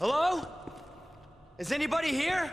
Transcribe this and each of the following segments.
Hello? Is anybody here?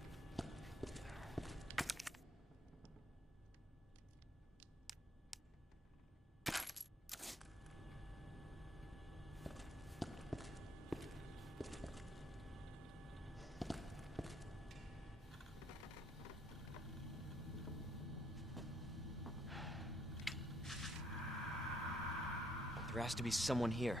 There has to be someone here.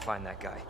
Find that guy.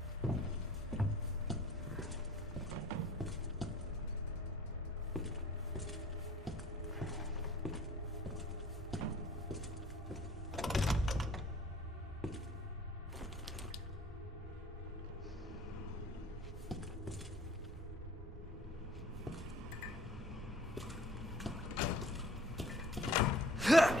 Jesus.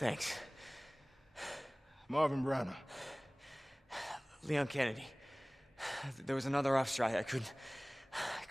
Thanks. Marvin Branagh. Leon Kennedy. There was another off strike. I couldn't. I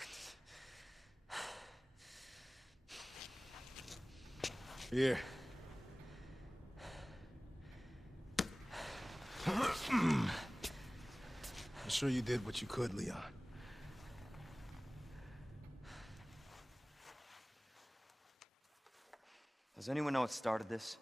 couldn't. Here. I'm sure you did what you could, Leon. Does anyone know what started this?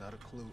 Not a clue.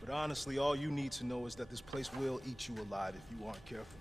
But honestly, all you need to know is that this place will eat you alive if you aren't careful.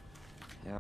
Yeah.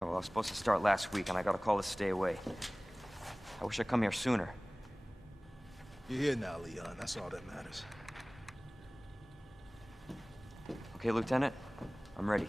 Well, I was supposed to start last week, and I got a call to stay away. I wish I'd come here sooner. You're here now, Leon. That's all that matters. Okay, Lieutenant? I'm ready.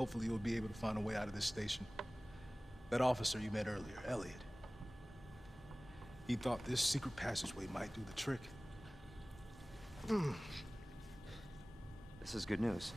Hopefully you'll be able to find a way out of this station. That officer you met earlier, Elliot. He thought this secret passageway might do the trick. Hmm. This is good news.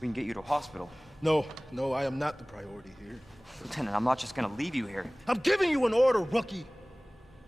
We can get you to a hospital. No, no, I am not the priority here. Lieutenant, I'm not just gonna leave you here. I'm giving you an order, rookie.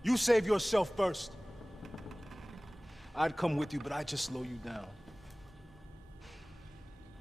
You save yourself first. I'd come with you, but I'd just slow you down.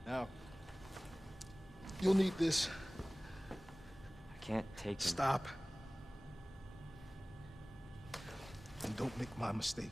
Now, you'll need this. I can't take him. Stop. And don't make my mistake.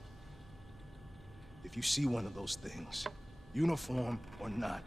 If you see one of those things, uniform or not,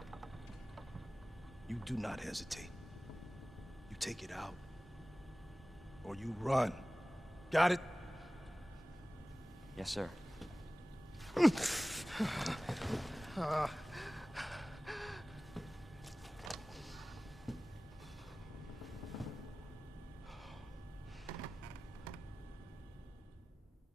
you do not hesitate. You take it out. Or you run. Got it? Yes, sir. This ah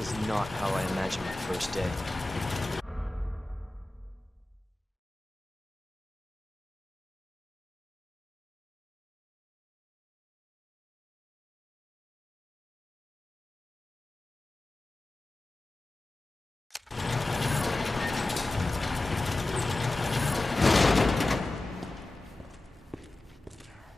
is not how I imagined my first day.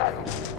that.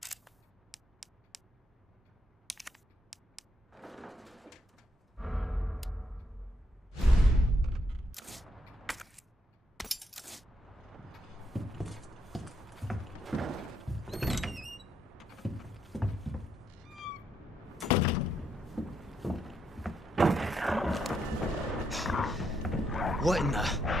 What in the...